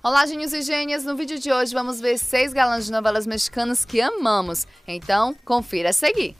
Olá, gênios e gênias! No vídeo de hoje vamos ver seis galãs de novelas mexicanas que amamos. Então, confira a seguir.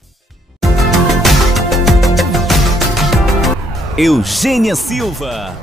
Eugênia Silva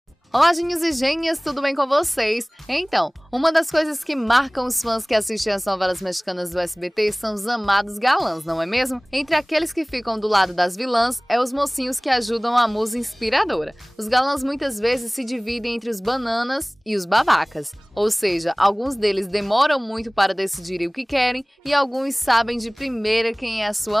Olá, gênios e gênias, tudo bem com vocês? Então, uma das coisas que marcam os fãs que assistem as novelas mexicanas do SBT são os amados galãs, não é mesmo? Entre aqueles que ficam do lado das vilãs, é os mocinhos que ajudam a musa inspiradora. Os galãs muitas vezes se dividem entre os bananas e os babacas, ou seja, alguns deles demoram muito para decidirem o que querem e alguns sabem de primeira quem é a sua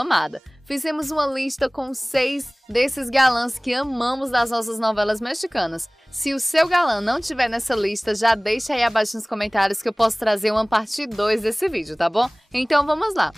amada. Fizemos uma lista com seis desses galãs que amamos das nossas novelas mexicanas. Se o seu galã não tiver nessa lista, já deixa aí abaixo nos comentários que eu posso trazer uma parte 2 desse vídeo, tá bom? Então vamos lá!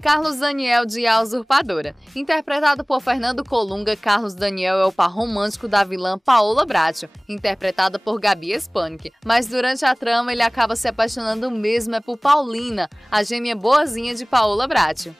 Carlos Daniel de A Usurpadora. Interpretado por Fernando Colunga, Carlos Daniel é o par romântico da vilã Paola Bracho, interpretada por Gabi Spanik. Mas durante a trama ele acaba se apaixonando mesmo é por Paulina, a gêmea boazinha de Paola Bracho.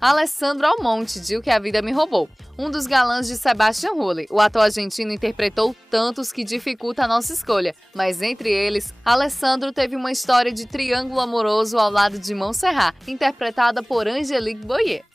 Alessandro Almonte, de O que a Vida Me Roubou. Um dos galãs de Sebastian Hulley, o ator argentino interpretou tantos que dificulta a nossa escolha, mas entre eles, Alessandro teve uma história de triângulo amoroso ao lado de Montserrat, interpretada por Angelique Boyer.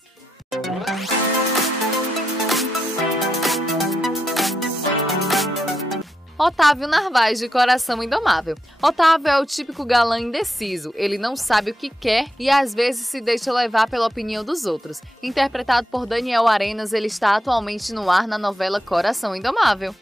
Otávio Narvaez, de Coração Indomável. Otávio é o típico galã indeciso, ele não sabe o que quer e às vezes se deixa levar pela opinião dos outros. Interpretado por Daniel Arenas, ele está atualmente no ar na novela Coração Indomável.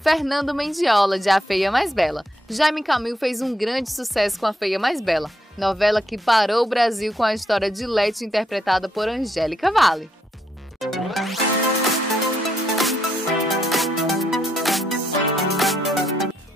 Fernando Mendiola, de A Feia Mais Bela. Jaime Camil fez um grande sucesso com A Feia Mais Bela novela que parou o Brasil com a história de Lete interpretada por Angélica Vale.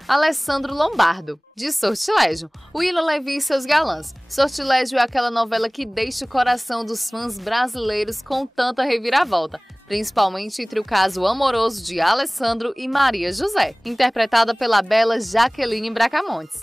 Alessandro Lombardo, de Sortilégio. Willa Levi e seus galãs. Sortilégio é aquela novela que deixa o coração dos fãs brasileiros com tanta reviravolta, principalmente entre o caso amoroso de Alessandro e Maria José, interpretada pela bela Jaqueline Bracamontes.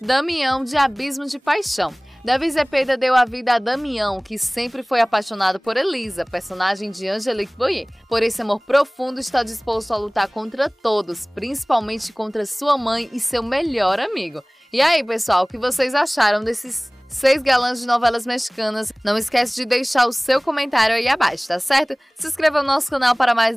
Damião de Abismo de Paixão. Davi Zepeda deu a vida a Damião, que sempre foi apaixonado por Elisa, personagem de Angelique Boyer. Por esse amor profundo, está disposto a lutar contra todos, principalmente contra sua mãe e seu melhor amigo. E aí, pessoal, o que vocês acharam desses seis galãs de novelas mexicanas. Não esquece de deixar o seu comentário aí abaixo, tá certo? Se inscreva no nosso canal para mais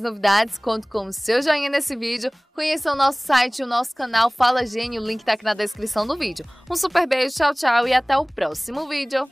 novidades, conto com o seu joinha nesse vídeo, conheça o nosso site e o nosso canal Fala Gênio, o link tá aqui na descrição do vídeo. Um super beijo, tchau, tchau e até o próximo vídeo.